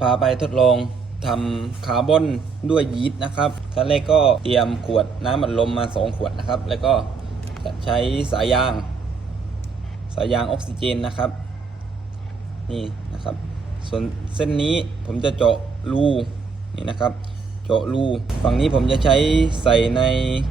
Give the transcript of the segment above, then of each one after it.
พาไปทดลองทำคาร์บอนด้วยยีสต์นะครับขั้นแรกก็เตรียมขวดน้ำอัดลมมา 2 ขวดนะครับ แล้วก็จะใช้สายยาง สายยางออกซิเจนนะครับ นี่นะครับ ส่วนเส้นนี้ผมจะเจาะรูนี่นะครับ เจาะรูฝั่งนี้ผมจะใช้ใส่ใน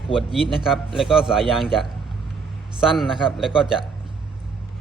ขวดยีสต์นะครับ แล้วก็สายยางจะสั้นนะครับ แล้วก็จะ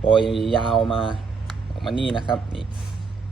ปล่อยยาวมาออกมานี่นะครับนี่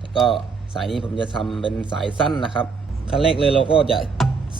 แล้วก็ สายนี้ผมจะทำเป็นสายสั้นนะครับขั้นแรกเลยเราก็จะ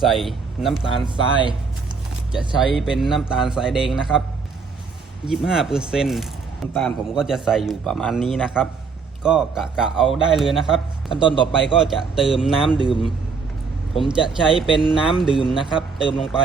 ใส่น้ำตาลทราย จะใช้เป็นน้ำตาลทรายแดงนะครับ25เซนน้ำตาลผมก็จะใส่อยู่ประมาณนี้นะครับ ก็กะกะเอาได้เลยนะครับขั้นตอนต่อไปก็จะเติมน้ำดื่ม ผมจะใช้เป็นน้ำดื่มนะครับ เติมลงไป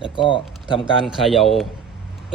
แล้วก็ทำการเขย่า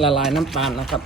ละลายน้ำตาลนะครับ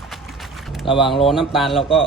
ระหว่างรอน้ำตาลเราก็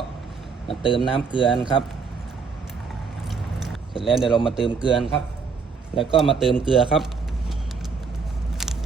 มาเติมน้ำเกลือนะครับ สร็จแล้วเดี๋ยวเรามาเติมเกลือครับ แล้วก็มาเติมเกลือครับ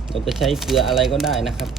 เราจะใช้เกลืออะไรก็ได้นะครับ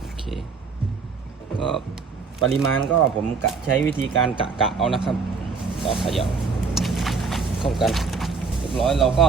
โอเคก็ปริมาณก็ผมกะใช้วิธีการกะกะเอานะครับก็เขย่าเข้ากันเรียบร้อยเราก็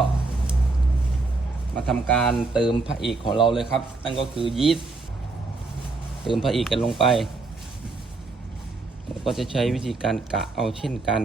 มาทำการเติมพระเอกของเราเลยครับ นั่นก็คือยีสต์เติมพระเอกกันลงไปเราก็จะใช้วิธีการกะเอาเช่นกัน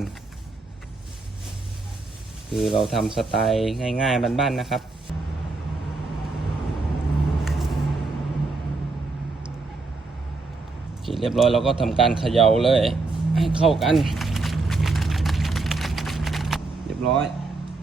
คือเราทำสไตล์ง่ายๆบ้านๆนะครับเคเรียบร้อยเราก็ทำการเขย่าเลย ให้เข้ากัน เรียบร้อย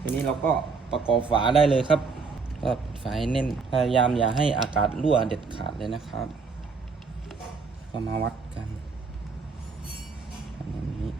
ทีนี้เราก็ประกอบฝาได้เลยครับก็ฝาให้แน่นพยายามอย่าให้อากาศรั่วเด็ดขาดเลยนะครับ ก็มาวัดกันประมาณนี้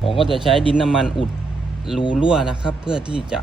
ผมก็จะใช้ดินน้ำมันอุดรูรั่วนะครับ เพื่อที่จะ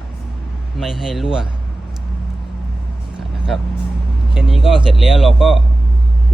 ไม่ให้รั่วนะครับแค่นี้ก็เสร็จแล้วเราก็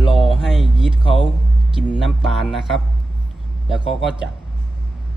รอให้ยีสต์เขากินน้ำตาลนะครับ แล้วเขาก็จะ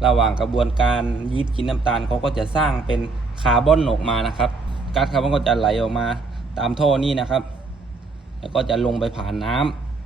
ระหว่างกระบวนการยีสต์กินน้ำตาลเขาก็จะสร้างเป็นคาร์บอนออกมานะครับก๊าซคาร์บอนก็จะไหลออกมาตามท่อนี้นะครับ แล้วก็จะลงไปผ่านน้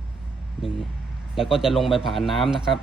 ำหนึ่งแล้วก็จะลงไปผ่านน้ำนะครับ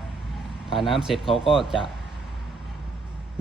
ผ่านน้ำเสร็จเขาก็จะ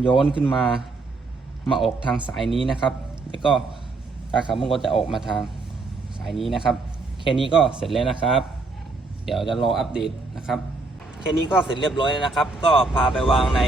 ย้อนขึ้นมามาออกทางสายนี้นะครับ แล้วก็กาซคาร์บอนก็จะออกมาทางสายนี้นะครับ แค่นี้ก็เสร็จแล้วนะครับ เดี๋ยวจะรออัปเดตนะครับ แค่นี้ก็เสร็จเรียบร้อยแล้วนะครับ ก็พาไปวางใน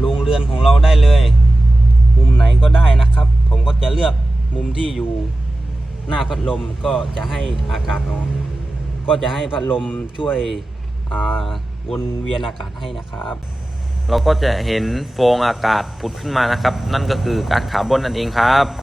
โรงเรือนของเราได้เลย มุมไหนก็ได้นะครับ ผมก็จะเลือกมุมที่อยู่หน้าพัดลมก็จะให้อากาศออกก็จะให้พัดลมช่วยวนเวียนอากาศให้นะครับ เราก็จะเห็นฟองอากาศผุดขึ้นมานะครับ นั่นก็คือก๊าซคาร์บอนนั่นเองครับ